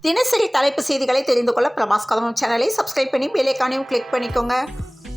தினசரி தலைப்பு செய்திகளை தெரிந்து கொள்ள பிரபாஸ் கதமம் சேனலை சப்ஸ்கிரைப் பண்ணி பெல்லைக்கானையும் கிளிக் பண்ணிக்கோங்க.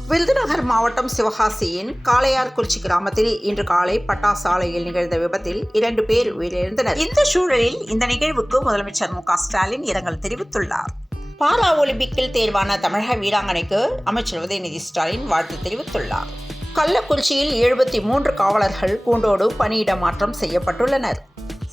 விருதுநகர் மாவட்டம் சிவகாசியின் காளையார்குறிச்சி கிராமத்தில் இன்று காலை பட்டாசு ஆலையில் நிகழ்ந்த விபத்தில் இரண்டு பேர் உயிரிழந்தனர். இந்த சூழலில் இந்த நிகழ்வுக்கு முதலமைச்சர் மு ஸ்டாலின் இரங்கல் தெரிவித்துள்ளார். பாரா ஒலிம்பிக்கில் தேர்வான தமிழக வீராங்கனைக்கு அமைச்சர் உதயநிதி ஸ்டாலின் வாழ்த்து தெரிவித்துள்ளார். கள்ளக்குறிச்சியில் எழுபத்தி மூன்று காவலர்கள் கூண்டோடு பணியிட மாற்றம் செய்யப்பட்டுள்ளனர்.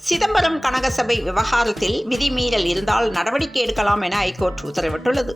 சிதம்பரம் கனகசபை விவகாரத்தில் விதிமீறல் இருந்தால் நடவடிக்கை எடுக்கலாம் என ஐகோர்ட் உத்தரவிட்டுள்ளது.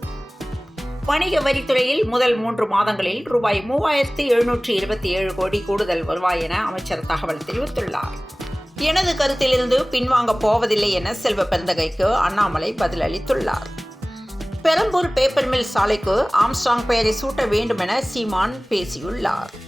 வணிக வரித்துறையில் முதல் மூன்று மாதங்களில் ரூபாய் மூவாயிரத்தி எழுநூற்றி இருபத்தி ஏழு கோடி கூடுதல் வருவாய் என அமைச்சர் தகவல் தெரிவித்துள்ளார். எனது கருத்திலிருந்து பின்வாங்கப் போவதில்லை என செல்வ பெருந்தகைக்கு அண்ணாமலை பதிலளித்துள்ளார். பெரம்பூர் பேப்பர் மில் சாலைக்கு ஆம்ஸ்டாங் பெயரை சூட்ட வேண்டும் என சீமான் பேசியுள்ளார்.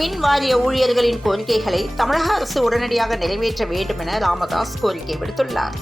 மின் வாரிய ஊழியர்களின் கோரிக்கைகளை தமிழக அரசு உடனடியாக நிறைவேற்ற வேண்டும் என ராமதாஸ் கோரிக்கை விடுத்துள்ளார்.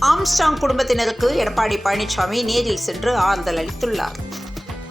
ஆம்ஸ்டாங் குடும்பத்தினருக்கு எடப்பாடி பழனிசாமி நேரில் சென்று ஆறுதல் அளித்துள்ளார்.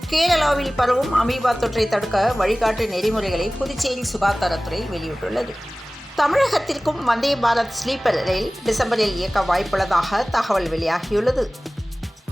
கேரளாவில் பரவும் அமீபா தொற்றை தடுக்க வழிகாட்டு நெறிமுறைகளை புதுச்சேரி சுகாதாரத்துறை வெளியிட்டுள்ளது. தமிழகத்திற்கும் வந்தே பாரத் ஸ்லீப்பர் ரயில் டிசம்பரில் இயக்க வாய்ப்புள்ளதாக தகவல் வெளியாகியுள்ளது.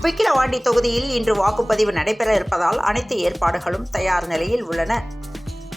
விக்கிரவாண்டி தொகுதியில் இன்று வாக்குப்பதிவு நடைபெற இருப்பதால் அனைத்து ஏற்பாடுகளும் தயார் நிலையில் உள்ளன.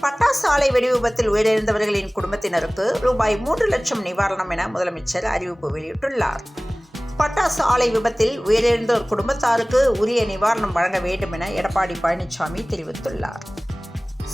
பட்டாசு ஆலை வெடிவிபத்தில் உயிரிழந்தவர்களின் குடும்பத்தினருக்கு ரூபாய் மூன்று லட்சம் நிவாரணம் என முதலமைச்சர் அறிவிப்பு வெளியிட்டுள்ளார். பட்டாசு ஆலை விபத்தில் உயிரிழந்தோர் குடும்பத்தாருக்கு உரிய நிவாரணம் வழங்க வேண்டும் என எடப்பாடி பழனிசாமி தெரிவித்துள்ளார்.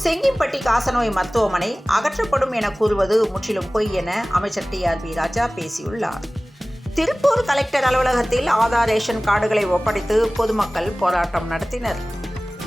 செங்கிப்பட்டி காசநோய் மருத்துவமனை அகற்றப்படும் என கூறுவது முற்றிலும் பொய் என அமைச்சர் டி ஆர் பி ராஜா பேசியுள்ளார். திருப்பூர் கலெக்டர் அலுவலகத்தில் ஆதார் ரேஷன் கார்டுகளை ஒப்படைத்து பொதுமக்கள் போராட்டம் நடத்தினர்.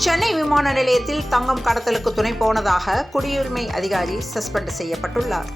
சென்னை விமான நிலையத்தில் தங்கம் கடத்தலுக்கு துணை போனதாக குடியுரிமை அதிகாரி சஸ்பெண்ட் செய்யப்பட்டுள்ளார்.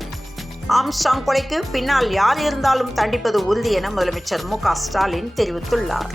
ஆம்ஸ்டாங் கொலைக்கு பின்னால் யார் இருந்தாலும் தண்டிப்பது உறுதி என முதலமைச்சர் மு ஸ்டாலின் தெரிவித்துள்ளார்.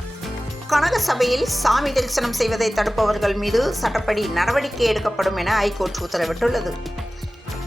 கனக சபையில் சாமி தரிசனம் செய்வதை தடுப்பவர்கள் மீது சட்டப்படி நடவடிக்கை எடுக்கப்படும் என ஐகோர்ட் உத்தரவிட்டுள்ளது.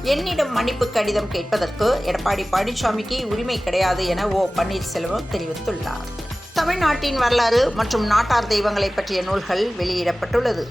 என்னிடம் மன்னிப்பு கடிதம் கேட்பதற்கு எடப்பாடி பழனிசாமிக்கு உரிமை கிடையாது என ஓ பன்னீர்செல்வம் தெரிவித்துள்ளார். தமிழ்நாட்டின் வரலாறு மற்றும் நாட்டார் தெய்வங்களை பற்றிய நூல்கள் வெளியிடப்பட்டுள்ளது.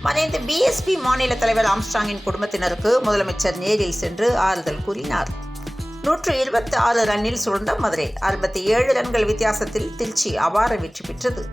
மறைந்த பிஎஸ்பி மாநில தலைவர் ஆம்ஸ்டாங்கின் குடும்பத்தினருக்கு முதலமைச்சர் நேரில் சென்று ஆறுதல் கூறினார். நூற்று இருபத்தி ஆறு ரன்னில் சுழந்த மதுரை அறுபத்தி ஏழு ரன்கள் வித்தியாசத்தில் திருச்சி அபார வெற்றி பெற்றது.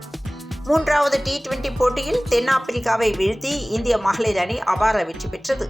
மூன்றாவது டி டுவெண்டி போட்டியில் தென்னாப்பிரிக்காவை வீழ்த்தி இந்திய மகளிர் அணி அபார வெற்றி பெற்றது.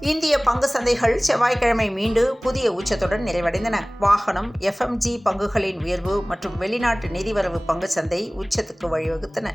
இந்திய பங்கு சந்தைகள் செவ்வாய்க்கிழமை மீண்டு புதிய உச்சத்துடன் நிறைவடைந்தன. வாகனம் எஃப்எம்ஜி பங்குகளின் உயர்வு மற்றும் வெளிநாட்டு நிதிவரவு பங்கு சந்தை உச்சத்துக்கு வழிவகுத்தன.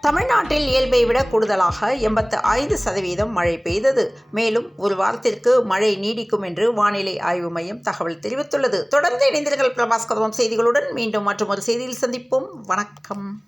தமிழ்நாட்டில் இயல்பை விட கூடுதலாக எண்பத்து ஐந்து சதவீதம் மழை பெய்தது. மேலும் ஒரு வாரத்திற்கு மழை நீடிக்கும் என்று வானிலை ஆய்வு மையம் தகவல் தெரிவித்துள்ளது. தொடர்ந்து இணைந்தீர்கள் பிரபாஸ் கதவம் செய்திகளுடன். மீண்டும் மற்றும் ஒரு செய்தியில் சந்திப்போம். வணக்கம்.